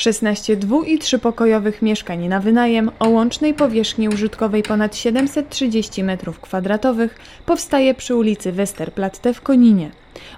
16 dwu- i trzypokojowych mieszkań na wynajem o łącznej powierzchni użytkowej ponad 730 m2 powstaje przy ulicy Westerplatte w Koninie.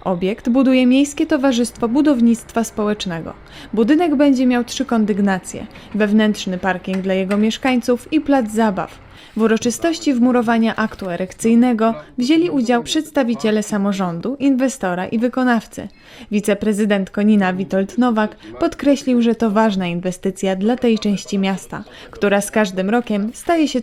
Obiekt buduje Miejskie Towarzystwo Budownictwa Społecznego. Budynek będzie miał trzy kondygnacje, wewnętrzny parking dla jego mieszkańców i plac zabaw. W uroczystości wmurowania aktu erekcyjnego wzięli udział przedstawiciele samorządu, inwestora i wykonawcy. Wiceprezydent Konina Witold Nowak podkreślił, że to ważna inwestycja dla tej części miasta, która z każdym rokiem staje się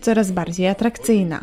coraz bardziej atrakcyjna.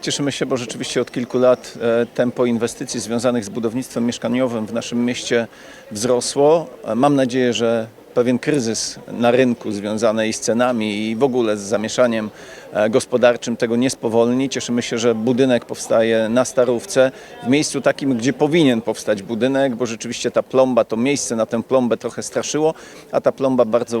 Cieszymy się, bo rzeczywiście od kilku lat e, tempo inwestycji związanych z budownictwem mieszkaniowym w naszym mieście wzrosło. E, Mam nadzieję, że pewien kryzys na rynku związany z cenami i w ogóle z zamieszaniem e, gospodarczym tego nie spowolni. Cieszymy się, że budynek powstaje na Starówce, w miejscu takim, gdzie powinien powstać budynek, bo rzeczywiście ta plomba, to miejsce na tę plombę trochę straszyło, a ta plomba bardzo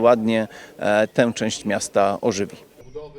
ładnie e, tę część miasta ożywi.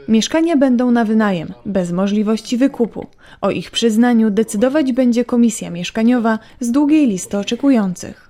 Mieszkania będą na wynajem, bez możliwości wykupu. O ich przyznaniu decydować będzie komisja mieszkaniowa z długiej listy oczekujących.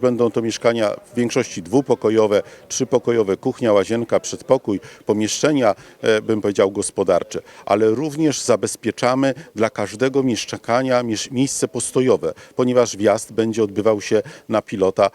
Będą to mieszkania w większości dwupokojowe, trzypokojowe, kuchnia, łazienka, przedpokój, pomieszczenia, e, bym powiedział, gospodarcze, ale również zabezpieczamy dla każdego mieszkania mies- miejsce postojowe, ponieważ wjazd będzie odbywał się na pilota e,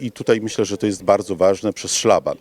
i tutaj myślę, że to jest bardzo ważne przez szlaban.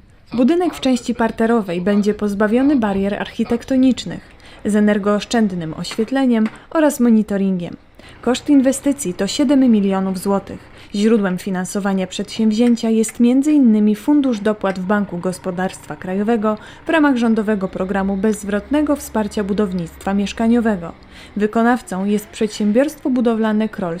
Budynek w części parterowej będzie pozbawiony barier architektonicznych, z energooszczędnym oświetleniem oraz monitoringiem. Koszt inwestycji to 7 milionów złotych. Źródłem finansowania przedsięwzięcia jest m.in. Fundusz Dopłat w Banku Gospodarstwa Krajowego w ramach rządowego programu bezzwrotnego wsparcia budownictwa mieszkaniowego. Wykonawcą jest przedsiębiorstwo budowlane Kroll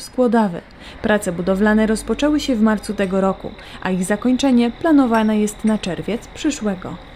Skłodawy. Prace budowlane rozpoczęły się w marcu tego roku, a ich zakończenie planowane jest na czerwiec przyszłego.